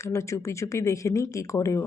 চলো চুপি চুপি দেখে নিই কী করে ও।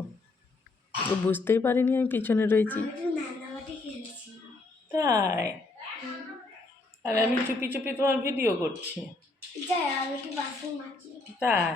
তো বুঝতেই পারিনি আমি পিছনে রয়েছি। তাই? আর আমি চুপি চুপি তোমার ভিডিও করছি। তাই?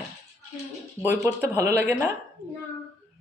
বই পড়তে ভালো লাগে না?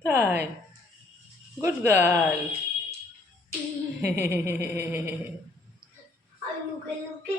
তাই? Good girl. আমি লুকে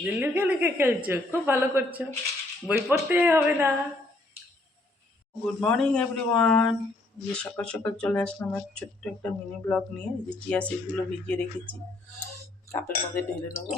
লুকে এ খেলেছি? খুব ভালো করছ। বই পড়তে হবে না। গুড মর্নিং এভরিওয়ান যে সকাল সকাল চলে আসলাম, এক ছোট্ট একটা মিনি ব্লগ নিয়ে যে চিয়া সিডগুলো ভিজিয়ে রেখেছি। কাপের মধ্যে ঢেলে নেব।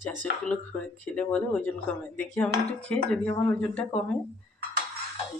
চিয়া সিডগুলো খেলে বলে ওজন কমে। দেখি আমি একটু খেয়ে, যদি আমার ওজনটা কমে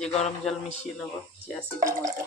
যে গরম জল মিশিয়ে নেব চিয়া সিডের মধ্যে।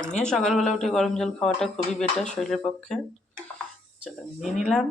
এমনিও সকালবেলা উঠে গরম জল খাওয়াটা খুবই বেটার শরীরের পক্ষে। চলো, নিয়ে নিলাম।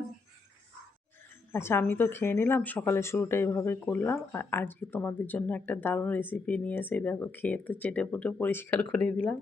আচ্ছা আমি তো খেয়ে নিলাম, সকালে শুরুটা এভাবে করলাম। আর আজকে তোমাদের জন্য একটা দারুণ রেসিপি নিয়ে এসে দেখো, খেয়ে তো চেটে পুটে পরিষ্কার করে দিলাম।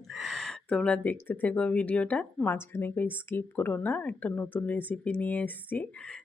তোমরা দেখতে থেকো ভিডিওটা, মাঝখানে কেউ স্কিপ করো না। একটা নতুন রেসিপি নিয়ে এসেছি।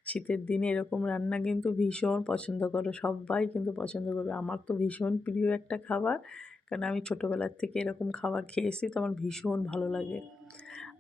শীতের দিনে এরকম রান্না কিন্তু ভীষণ পছন্দ করো, সবাই কিন্তু পছন্দ করবে। আমার তো ভীষণ প্রিয় একটা খাবার, কারণ আমি ছোটোবেলার থেকে এরকম খাবার খেয়েছি, তো আমার ভীষণ ভালো লাগে।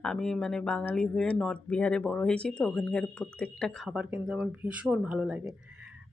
আমি মানে বাঙালি হয়ে নর্থ বিহারে বড় হয়েছি তো ওখানকার প্রত্যেকটা খাবার কিন্তু আমার ভীষণ ভালো লাগে।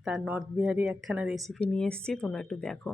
তার নর্থ বিহারি একখানা রেসিপি নিয়ে এসেছি, তোমরা একটু দেখো।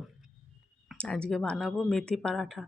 আজকে বানাবো মেথি পরাঠা।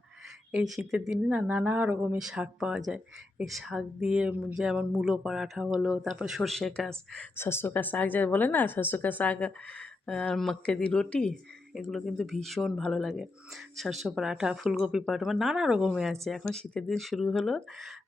এই শীতের দিনে না নানা রকমের শাক পাওয়া যায়। এই শাক দিয়ে যেমন মূলো পরাঠা হলো, তারপর সর্ষে কাস, শস্য কা শাক যা বলে না শস্য কা শাক আর মক্কে দি রুটি এগুলো কিন্তু ভীষণ ভালো লাগে। শস্য পরাঠা ফুলকপি পরাঠা মানে নানা রকমের আছে। এখন শীতের দিন শুরু হলো,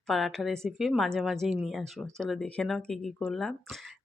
পরাঠা রেসিপি মাঝে মাঝেই নিয়ে আসব। চলো দেখে নাও কী কী করলাম।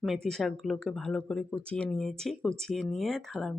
মেথি শাকগুলোকে ভালো করে কুচিয়ে নিয়েছি, কুচিয়ে নিয়ে থালার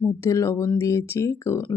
মধ্যে লবণ দিয়েছি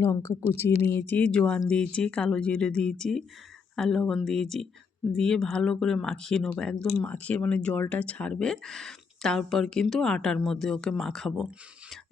লঙ্কা কুচিয়ে নিয়েছি, জোয়ান দিয়েছি, কালো জিরে দিয়েছি আর লবণ দিয়েছি। দিয়ে ভালো করে মাখিয়ে নেব। একদম মাখিয়ে মানে জলটা ছাড়বে তারপর কিন্তু আটার মধ্যে ওকে মাখাবো।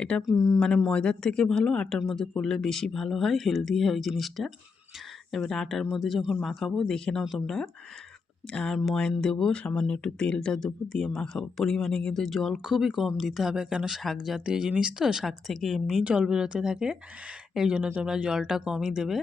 এটা মানে ময়দার থেকে ভালো, আটার মধ্যে করলে বেশি ভালো হয়, হেলদি হয় ওই জিনিসটা। এবারে আটার মধ্যে যখন মাখাবো, দেখে নাও তোমরা। আর ময়ান দেবো, সামান্য একটু তেলটা দেবো, দিয়ে মাখাবো। পরিমাণে কিন্তু জল খুবই কম দিতে হবে, কেন শাক জাতীয় জিনিস তো, শাক থেকে এমনিই জল বেরোতে থাকে। এই জন্য তোমরা জলটা কমই দেবে।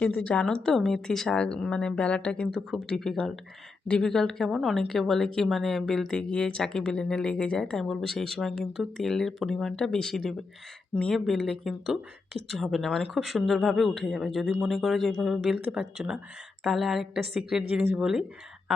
কিন্তু জানো তো মেথি শাক মানে বেলাটা কিন্তু খুব ডিফিকাল্ট ডিফিকাল্ট কেমন? অনেকে বলে কি মানে বেলতে গিয়ে চাকি বেলেনে লেগে যায়, তাই বলব সেই সময় কিন্তু তেলের পরিমাণটা বেশি দেবে। নিয়ে বেললে কিন্তু কিচ্ছু হবে না মানে খুব সুন্দরভাবে উঠে যাবে। যদি মনে করো যে এইভাবে বেলতে পারছ না তাহলে আরেকটা সিক্রেট জিনিস বলি।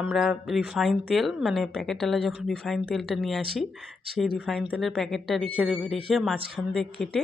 আমরা রিফাইন তেল মানে প্যাকেটওয়ালা যখন রিফাইন তেলটা নিয়ে আসি, সেই রিফাইন তেলের প্যাকেটটা রেখে দেবে, রেখে মাঝখান দিয়ে কেটে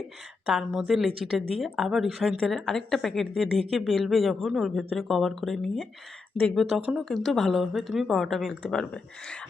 তার মধ্যে লেচিটা দিয়ে আবার রিফাইন তেলের আরেকটা প্যাকেট দিয়ে ঢেকে বেলবে যখন, ওর ভেতরে কভার করে নিয়ে দেখবে তখনও কিন্তু ভালোভাবে তুমি পরোটা বেলতে পারবে।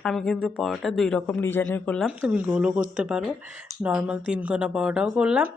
আমি কিন্তু পরোটা দুই রকম ডিজাইনের করলাম, তুমি গোলও করতে পারো নর্মাল তিন কোনা পরোটাও করলাম।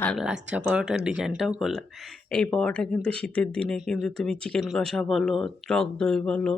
আর লাচ্চা পরোটার ডিজাইনটাও করলাম। এই পরোটা কিন্তু শীতের দিনে কিন্তু তুমি চিকেন কষা বলো, টক দই বলো,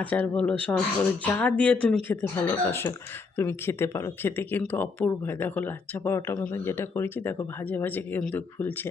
আচার বলো, সস বলো, যা দিয়ে তুমি খেতে ভালোবাসো, তুমি খেতে পারো। খেতে কিন্তু অপূর্ব হয়। দেখো লাচ্চা পরোটার মতন যেটা করেছি, দেখো ভাজে ভাজে কিন্তু খুলছে।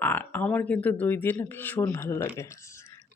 আর আমার কিন্তু দই দিয়ে না ভীষণ ভালো লাগে।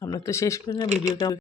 আমরা তো শেষ করি না, ভিডিওটা